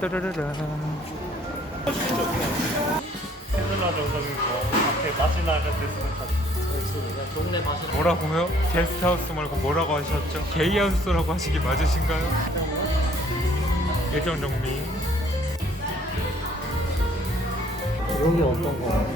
따라라라. 정도는 뭐 앞에 맛이나 이런 데서 동네 맛은 뭐라고요? 게스트하우스 말고 뭐라고 하셨죠? 게이하우스라고 하시기 맞으신가요? 예정 정리. 여기 어떤 거?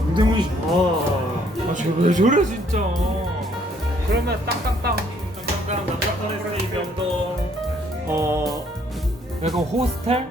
운동이 아, 쟤왜 저래 진짜. 그러면 땅땅땅. 남자편에서 이병동 어, 약간 호스텔?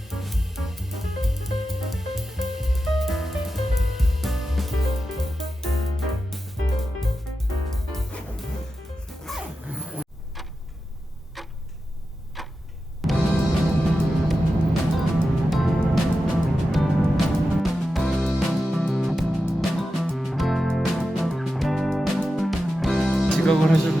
지각을 하셨는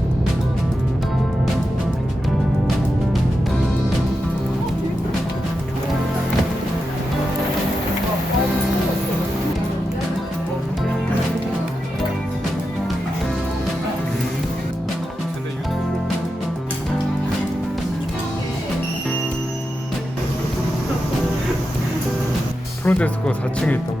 프론데스크가 4층에 있다고?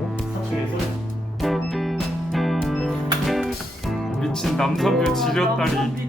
미친 남선뷰 지렸다니.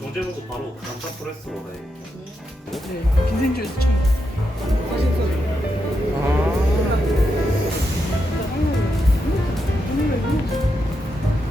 정제보고 바로 남자 프레스로 해. 김생주에서 처음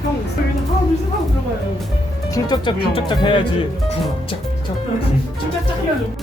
형 여기는 하나 둘셋 하고 들어가요. 쿵짝짝 쿵짝짝 해야지. 쿵짝짝 짝짝짝 해야죠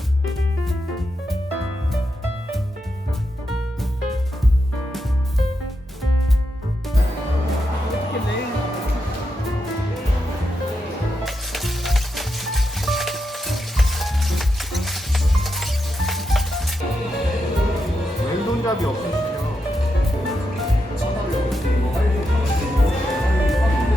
왼손잡이 없으시죠?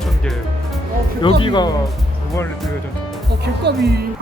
천개 어, 여기가 9번 리트가 어 귤값이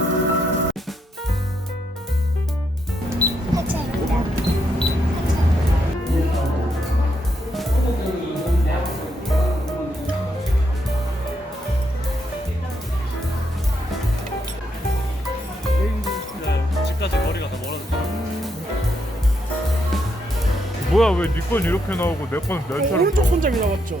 왜네건 이렇게 나오고 내건 어, 내처럼 오른쪽 손잡이 나왔죠.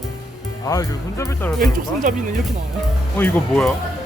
아 이거 손잡이 따라 왼쪽 손잡이는 이렇게 나와요. 어 이거 뭐야?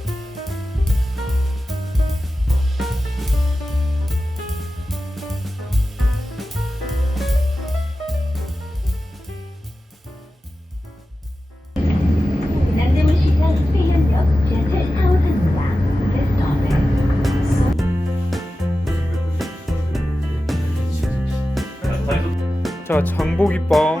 자 장보기 빵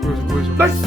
보여줘 보여줘. 나이스!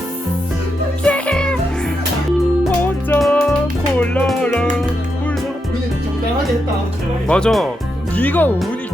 혼자 콜라랑 콜라. 우리는 정당하게 했다. 맞아. 네가 운이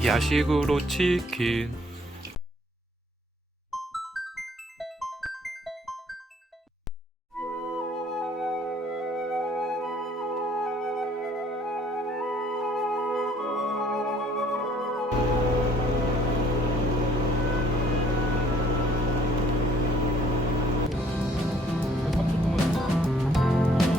개 야식으로 치킨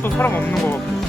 또 사람 없는 거 같고.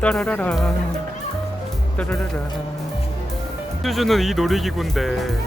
따라라라. 따라라라. 수준은 이 놀이기구인데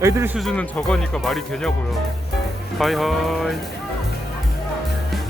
애들 수준은 저거니까 말이 되냐고요. 하이하이.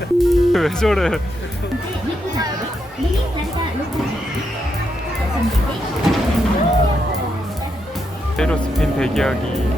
왜 저래 세로스핀 대기하기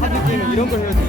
하드 게임은 이런 걸 해야지.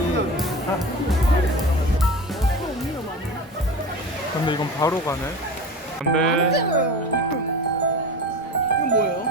근데 이건 바로 가네 근데 이건 뭐예요?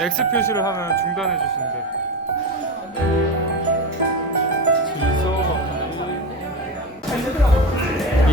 X 표시를 하면 중단해 주신대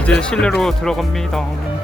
이제 실내로 들어갑니다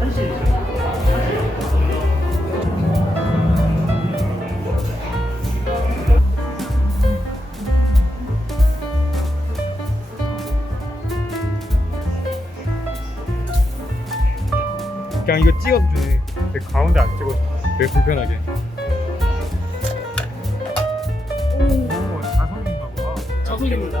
봐 자석입니다.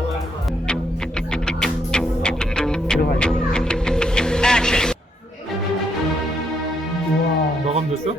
우와 마감 됐어?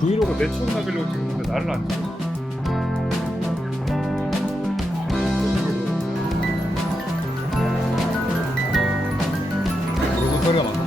브이로그 내 추억 나기로 찍는데 나를 안 찍어 소리가 많으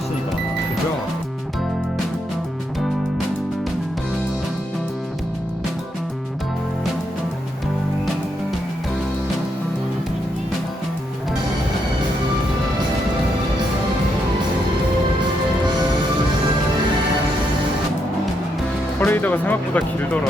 퍼레이드가 생각보다 길더라.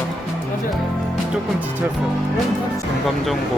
조금 지쳤어 공감정보.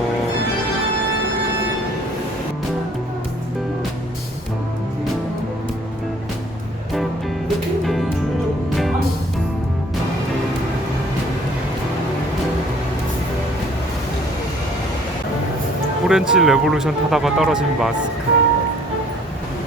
오렌지 레볼루션 타다가 떨어진 마스크.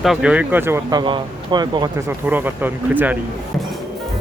딱 여기까지 왔다가 토할 것 같아서 돌아갔던 그 자리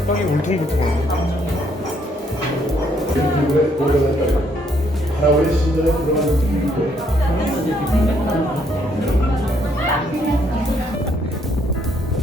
땅이 울퉁불퉁하네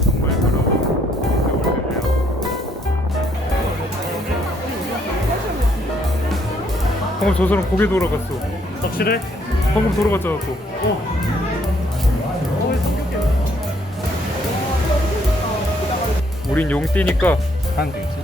정말 그럼 방금 저 사람 고개 돌아갔어. 확실해? 방금 돌아갔잖아 또. 우린 용띠니까 사람 되겠지?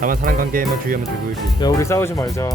다만 사람 관계에만 주의하면 되고이지. 야 우리 싸우지 말자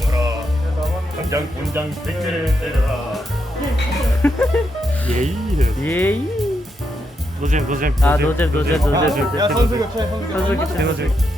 뭐라 당장 본장 100개를 때려라 예이 예이 노잼 노잼 아 노잼 노잼 노잼 노잼 야 선수 교체 선수 교체. 선수 교체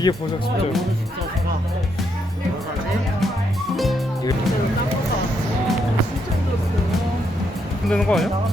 이게 보석 십자 힘드는 거 아니야?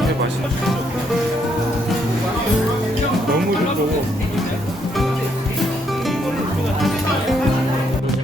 이게 맛있네 너무 좋고.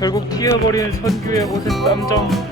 결국 튀어버린 선규의 옷에 땀정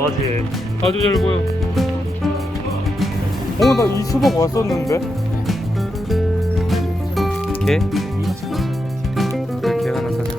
좋아지 아주 잘 보여. 어, 나 이 수박 왔었는데. 개? 그래, 개 하나 사자.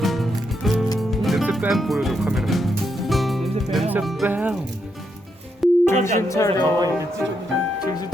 렌즈 뺨 보여줘 카메라. 정신 차려. 정신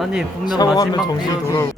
아니 분명 샤워하면 마지막 정신 구역이 돌아. 여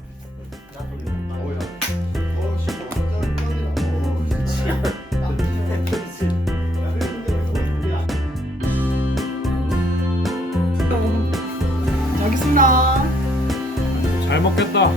잘 먹겠다.